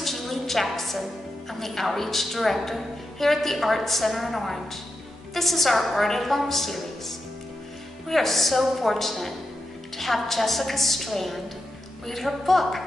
is Julie Jackson. I'm the Outreach Director here at the Art Center in Orange. This is our Art at Home series. We are so fortunate to have Jessica Strange read her book,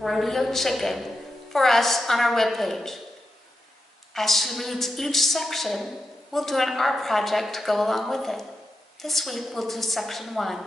Rodeo Chicken, for us on our webpage. As she reads each section, we'll do an art project to go along with it. This week we'll do section one.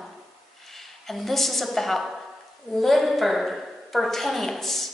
And this is about Linford Bertenius.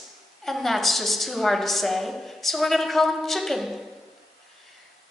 And that's just too hard to say, so we're going to call him Chicken.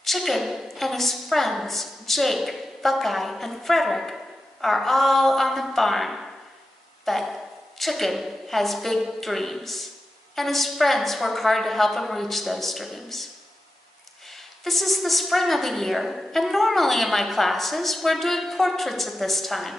Chicken and his friends, Jake, Buckeye, and Frederick, are all on the farm. But Chicken has big dreams, and his friends work hard to help him reach those dreams. This is the spring of the year, and normally in my classes, we're doing portraits at this time.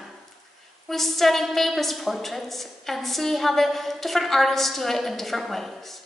We study famous portraits and see how the different artists do it in different ways.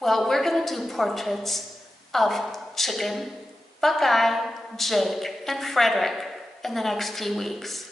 Well, we're going to do portraits of Chicken, Buckeye, Jake, and Frederick in the next few weeks.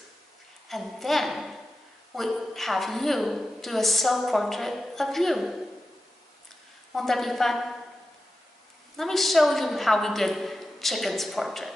And then we have you do a self-portrait of you. Won't that be fun? Let me show you how we did Chicken's portrait.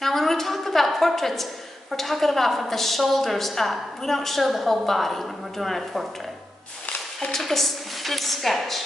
Now when we talk about portraits, we're talking about from the shoulders up. We don't show the whole body when we're doing a portrait. I took a big sketch,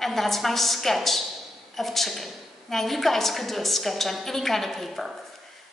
and that's my sketch of chicken. Now you guys could do a sketch on any kind of paper.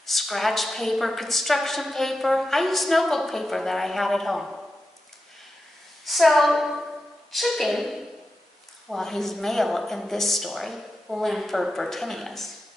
Scratch paper, construction paper. I used notebook paper that I had at home. So, chicken, well he's male in this story, Linford Bertenius,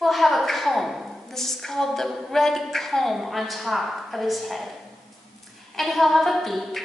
will have a comb this is called the red comb on top of his head. And he'll have a beak.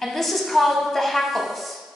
And this is called the hackles.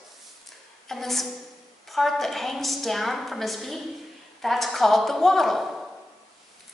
And this part that hangs down from his beak, that's called the wattle.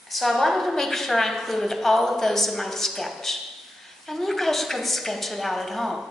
So I wanted to make sure I included all of those in my sketch. And you guys can sketch it out at home.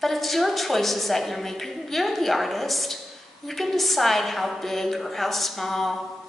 But it's your choices that you're making. You're the artist. You can decide how big or how small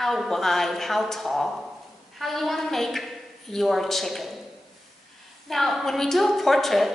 how wide, how tall, how you want to make your chicken. Now, when we do a portrait,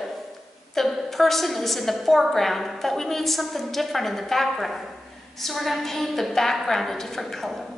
the person is in the foreground, but we need something different in the background. So we're going to paint the background a different color.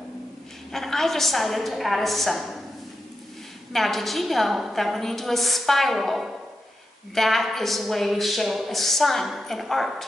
And I decided to add a sun. Now, did you know that when you do a spiral, that is the way we show a sun in art?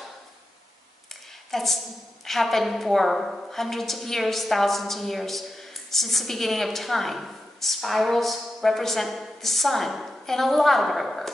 That's happened for hundreds of years, thousands of years, since the beginning of time. Spirals represent the sun in a lot of our work.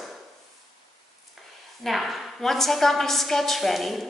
Now, once I got my sketch ready,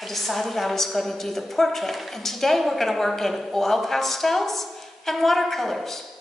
I decided I was going to do the portrait. And today we're going to work in oil pastels and watercolors.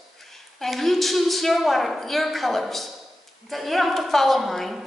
Now you choose your water, your colors. You don't have to follow mine.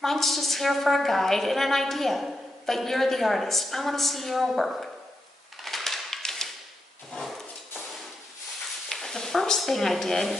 Mine's just here for a guide and an idea but you're the artist. I want to see your work. The first thing I did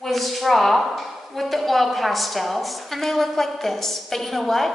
was draw with the oil pastels, and they look like this. But you know what?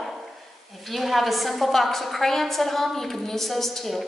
If you have a simple box of crayons at home, you can use those too.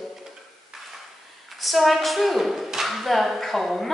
So I drew the comb,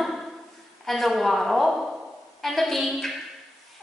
and the wattle, and the beak,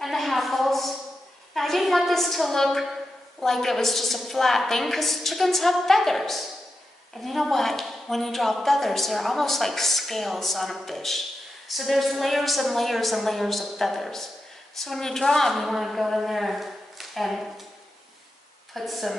and the hackles. Now I didn't want this to look like it was just a flat thing because chickens have feathers. And you know what? When you draw feathers, they're almost like scales on a fish. So there's layers and layers and layers of feathers. So when you draw them, you want to go in there and put some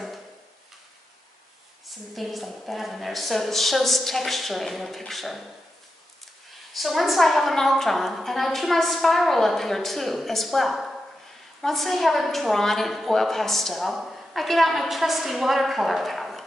some things like that in there so it shows texture in your picture. So once I have them all drawn, and I drew my spiral up here too as well. Once I have it drawn in oil pastel, I get out my trusty watercolor palette.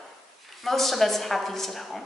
Most of us have these at home.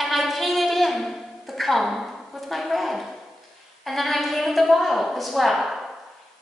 And I painted in the comb with my red. And then I painted the wattle as well.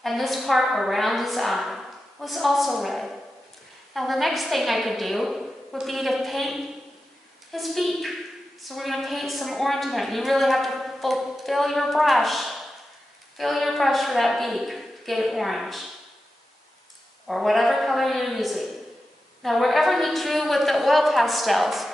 And this part around his eye was also red. Now the next thing I could do would be to paint his beak. So we're going to paint some orange in there. You really have to fill your brush. Fill your brush for that beak get it orange or whatever color you're using. Now wherever you drew with the oil pastels,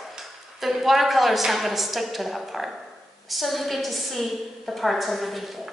the watercolor is not going to stick to that part. So you get to see the parts underneath it.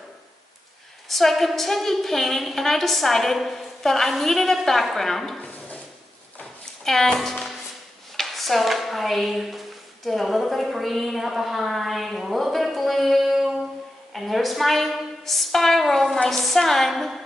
So I continued painting and I decided that I needed a background. And so I did a little bit of green out behind, a little bit of blue, and there's my spiral, my sun.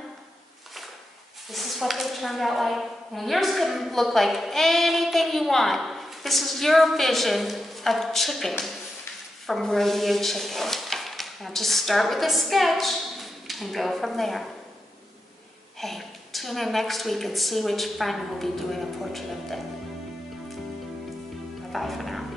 This is what they turned out like. Now yours can look like anything you want. This is your vision of chicken from rodeo chicken. Now just start with a sketch and go from there. Hey, tune in next week and see which friend will be doing a portrait of them. Bye-bye for now.